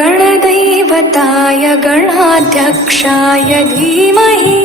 गणदैवताय गणाध्यक्षाय धीमहि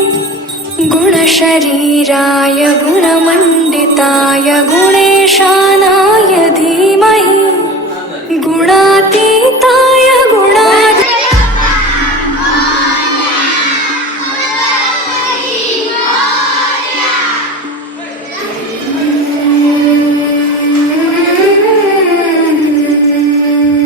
गुणशरीराय गुणमण्डिताय गुणेशानाय धीमहि गुणातीताय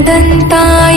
एकदन्ताय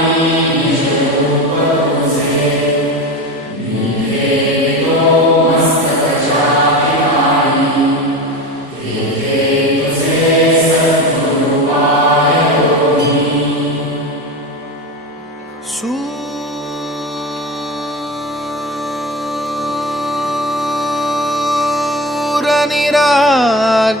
सूरनिरागसहो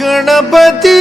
गणपती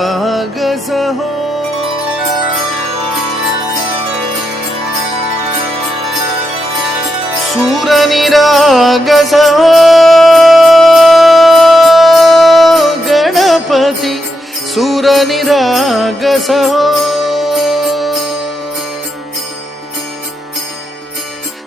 सूरनिरागसहो सूरनिरागसहो गणपति सूरनिरागसहो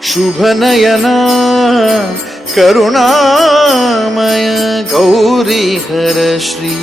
शुभनयना करुणामय गौरीहर श्री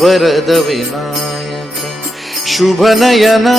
वरद विनायक शुभनयना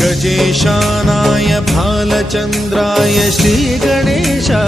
गजेशानाय भालचन्द्राय श्रीगणेशाय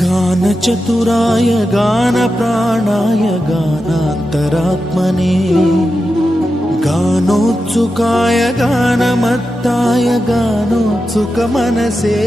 गानचतुराय गानप्राणाय गानान्तरात्मने గానోత్సుకాయ గానమత్తాయ గానోత్సుక మనసే.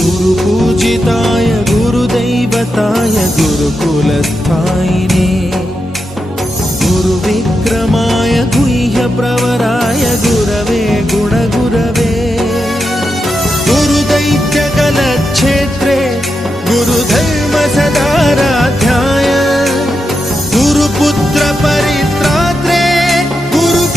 గురు పూజితాయ గురుదైవతాయ గురుకులస్థాయినే. గురు విక్రమాయ గుహ్య ప్రవరాయ గురవే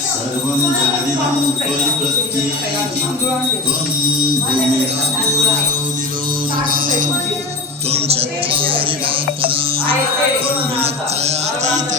सर्वं जगदिदं त्वयि प्रत्येकि त्वं भूमिरापोलो निलोनिका त्वं चत्वारि वाक्पदानि त्वं गुणत्रयातीत